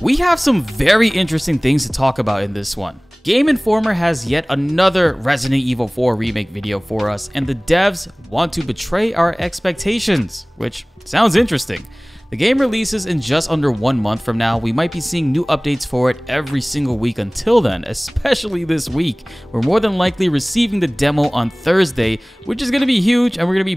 We have some very interesting things to talk about in this one. Game Informer has yet another Resident Evil 4 remake video for us, and the devs want to betray our expectations, which sounds interesting. The game releases in just under one month from now. We might be seeing new updates for it every single week until then, especially this week. We're more than likely receiving the demo on Thursday, which is going to be huge, and we're going to be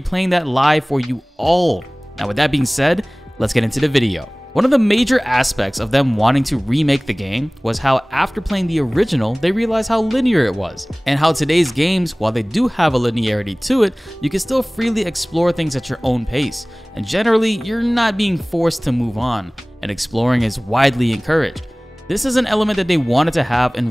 playing that live for you all. Now, with that being said, let's get into the video. One of the major aspects of them wanting to remake the game was how after playing the original, they realized how linear it was, and how today's games, while they do have a linearity to it, you can still freely explore things at your own pace, and generally, you're not being forced to move on, and exploring is widely encouraged. This is an element that they wanted to have in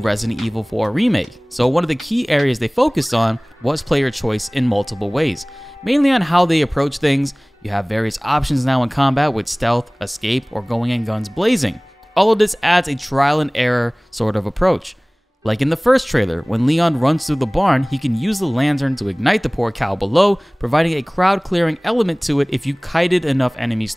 Resident Evil 4 Remake, so one of the key areas they focused on was player choice in multiple ways, mainly on how they approach things. You have various options now in combat with stealth, escape, or going in guns blazing. All of this adds a trial and error sort of approach. Like in the first trailer, when Leon runs through the barn, he can use the lantern to ignite the poor cow below, providing a crowd clearing element to it if you kited enough enemies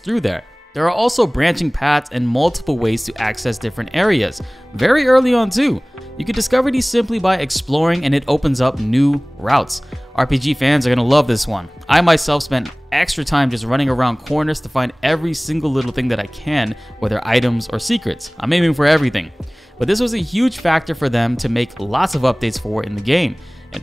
through there. There are also branching paths and multiple ways to access different areas, very early on too. You can discover these simply by exploring and it opens up new routes. RPG fans are gonna love this one. I myself spent extra time just running around corners to find every single little thing that I can, whether items or secrets. I'm aiming for everything. But this was a huge factor for them to make lots of updates for in the game and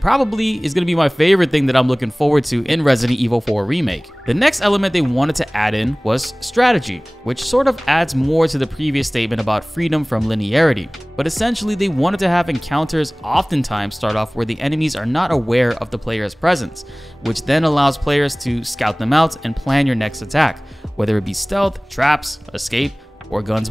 probably is going to be my favorite thing that I'm looking forward to in Resident Evil 4 Remake. The next element they wanted to add in was strategy, which sort of adds more to the previous statement about freedom from linearity. But essentially, they wanted to have encounters oftentimes start off where the enemies are not aware of the player's presence, which then allows players to scout them out and plan your next attack, whether it be stealth, traps, escape, or guns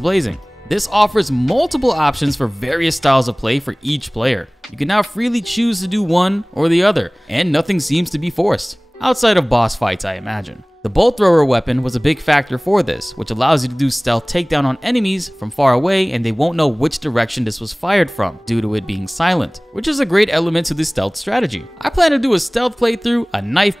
blazing. This offers multiple options for various styles of play for each player. You can now freely choose to do one or the other, and nothing seems to be forced. Outside of boss fights, I imagine. The bolt thrower weapon was a big factor for this, which allows you to do stealth takedown on enemies from far away and they won't know which direction this was fired from due to it being silent, which is a great element to the stealth strategy. I plan to do a stealth playthrough, a knife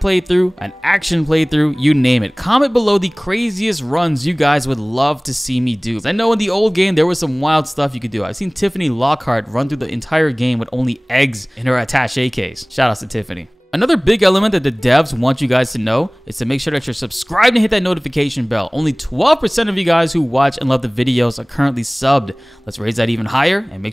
playthrough, an action playthrough, you name it. Comment below the craziest runs you guys would love to see me do. I know in the old game there was some wild stuff you could do. I've seen Tiffany Lockhart run through the entire game with only eggs in her attache case. Shout out to Tiffany. Another big element that the devs want you guys to know is to make sure that you're subscribed and hit that notification bell. Only 12% of you guys who watch and love the videos are currently subbed. Let's raise that even higher and make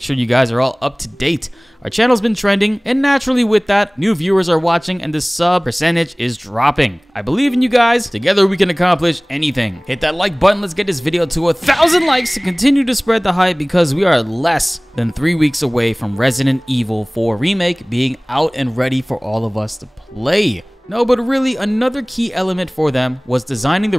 sure you guys are all up to date. Our channel's been trending, and naturally with that, new viewers are watching and the sub percentage is dropping. I believe in you guys. Together we can accomplish anything. Hit that like button. Let's get this video to a thousand likes to continue to spread the hype because we are less than three weeks away from Resident Evil 4 Remake being out and ready for all of us to play. No, but really, another key element for them was designing the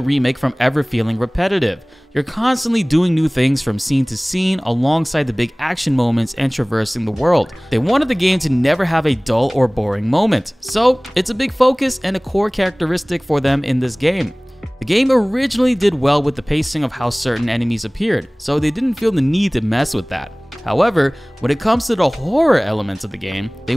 remake from ever feeling repetitive. You're constantly doing new things from scene to scene alongside the big action moments and traversing the world. They wanted the game to never have a dull or boring moment, so it's a big focus and a core characteristic for them in this game. The game originally did well with the pacing of how certain enemies appeared, so they didn't feel the need to mess with that. However, when it comes to the horror elements of the game, they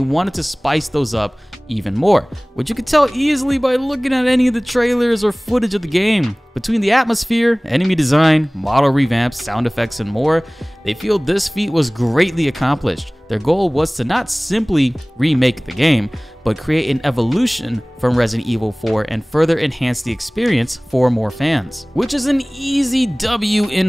wanted to spice those up even more, which you could tell easily by looking at any of the trailers or footage of the game. Between the atmosphere, enemy design, model revamps, sound effects, and more, they feel this feat was greatly accomplished. Their goal was to not simply remake the game, but create an evolution from Resident Evil 4 and further enhance the experience for more fans, which is an easy W in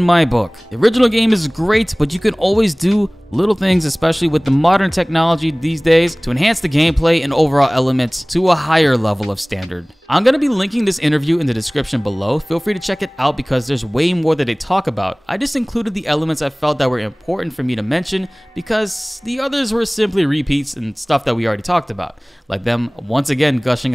my book. The original game is great, but you can always do little things, especially with the modern technology these days, to enhance the gameplay and overall elements to a higher level of standard. I'm to be linking this interview in the description below. Feel free to check it out because there's way more that they talk about. I just included the elements I felt that were important for me to mention because the others were simply repeats and stuff that we already talked about, like them once again gushing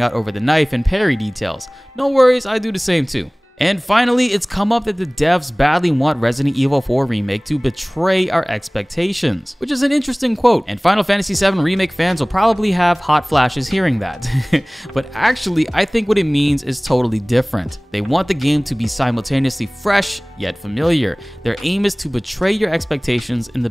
out over the knife and parry details. No worries, I do the same too. And finally, it's come up that the devs badly want Resident Evil 4 Remake to betray our expectations, which is an interesting quote, and Final Fantasy VII Remake fans will probably have hot flashes hearing that. but actually, I think what it means is totally different. They want the game to be simultaneously fresh, yet familiar. Their aim is to betray your expectations in the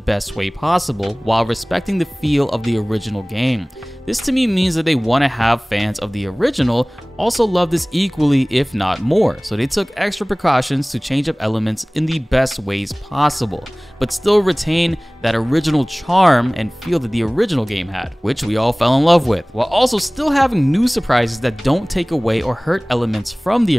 best way possible, while respecting the feel of the original game. This to me means that they want to have fans of the original also love this equally if not more, so they took extra precautions to change up elements in the best ways possible. but still retain that original charm and feel that the original game had, which we all fell in love with, while also still having new surprises that don't take away or hurt elements from the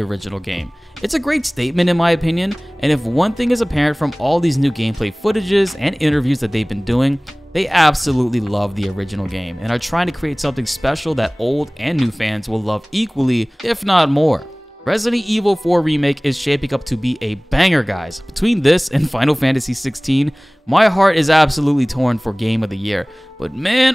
original game. It's a great statement in my opinion, and if one thing is apparent from all these new gameplay footages and interviews that they've been doing, they absolutely love the original game and are trying to create something special that old and new fans will love equally, if not more. Resident Evil 4 Remake is shaping up to be a banger, guys. Between this and Final Fantasy 16, my heart is absolutely torn for Game of the Year. But man,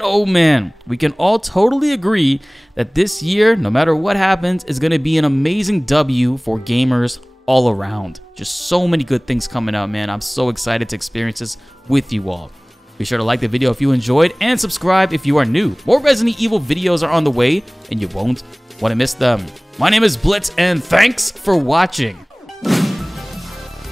oh man, we can all totally agree that this year, no matter what happens, is going to be an amazing W for gamers all around. Just so many good things coming out, man. I'm so excited to experience this with you all. Be sure to like the video if you enjoyed and subscribe if you are new. More Resident Evil videos are on the way and you won't want to miss them. My name is Blitz and thanks for watching.